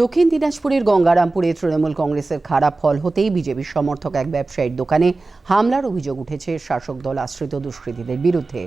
দক্ষিণ দিনাজপুরের গঙ্গারামপুরে তৃণমূল কংগ্রেসের খারাপ ফল হতেই বিজেপির সমর্থক এক ব্যবসায়ীর দোকানে হামলার অভিযোগ উঠেছে শাসক দল আশ্রিত দুষ্কৃতীদের বিরুদ্ধে।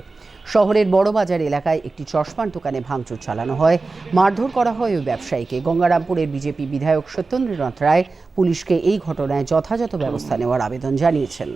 শহরের বড়বাজার এলাকায় একটি চশমার দোকানে ভাঙচুর চালানো হয়। মারধর করা হয় ওই ব্যবসায়ীকে। গঙ্গারামপুরের বিজেপি বিধায়ক সত্যেন্দ্রনাথ রায় পুলিশকে এই ঘটনায় যথাযথ ব্যবস্থা নেওয়ার আবেদন জানিয়েছেন।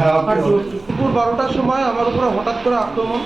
হ্যাঁ দুপুর বারোটার সময় আমার উপরে হঠাৎ করে আক্রমণ।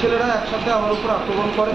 ছেলেরা একসাথে আমার উপর আক্রমণ করে।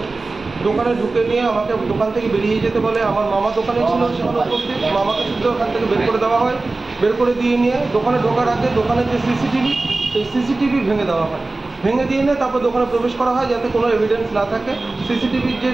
দোকানে ঢুকে নিয়ে আমাকে দোকান থেকে বেরিয়ে যেতে বলে। আমার মামা দোকানে ছিল সেখানে উপস্থিত। মামাকে শুদ্ধ ওখান থেকে বের করে দেওয়া হয়। বের করে দিয়ে নিয়ে দোকানে ঢোকার আগে দোকানের যে সিসিটিভি, সেই সিসিটিভি ভেঙে দেওয়া হয়। ভেঙে দিয়ে নিয়ে তারপর দোকানে প্রবেশ করা হয় যাতে কোনো এভিডেন্স না থাকে। সিসিটিভির যে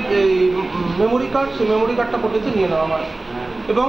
মেমোরি কার্ড, সেই মেমোরি কার্ডটা ফুটেজে নিয়ে নেওয়া হয়। এবং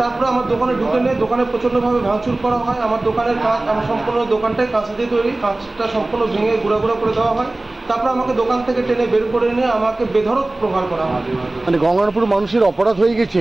তারপরে আমার দোকানে ঢুকে নিয়ে দোকানে প্রচণ্ডভাবে ভাঙচুর করা হয়। আমার দোকানের কাঁচ আমার সম্পূর্ণ দোকানটাই কাঁচ দিয়ে তৈরি, কাঁচটা সম্পূর্ণ ভেঙে গুঁড়া গুঁড়া করে দেওয়া হয়। তারপরে আমাকে দোকান থেকে টেনে বের করে নিয়ে আমাকে বেধড়ক প্রহার করা হয়। মানে গঙ্গারামপুর মানুষের অপরাধ হয়ে গেছে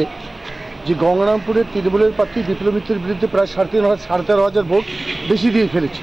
যে গঙ্গারামপুরের তৃণমূলের প্রার্থী বিপ্লব মিত্রের বিরুদ্ধে প্রায় সাড়ে তিন হাজার, সাড়ে তেরো হাজার ভোট বেশি দিয়ে ফেলেছে।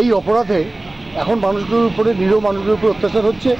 এই অপরাধে এখন মানুষগুলোর উপরে, নিরীহ মানুষগুলোর উপর অত্যাচার হচ্ছে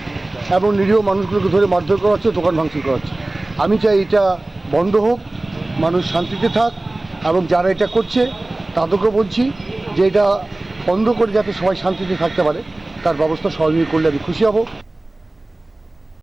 এবং নিরীহ মানুষগুলোকে ধরে মারধর করা হচ্ছে, দোকান ভাঙচুর করা হচ্ছে। আমি চাই এটা বন্ধ হোক, মানুষ শান্তিতে থাক এবং যারা এটা করছে তাদেরকে বলছি যে এটা বন্ধ করে যাতে সবাই শান্তিতে থাকতে পারে, তার ব্যবস্থা সহযোগী করলে আমি খুশি হব।